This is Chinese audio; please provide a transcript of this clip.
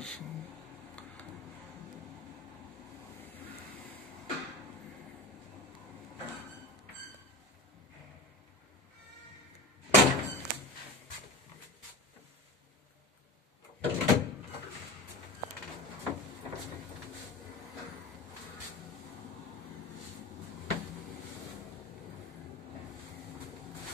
是。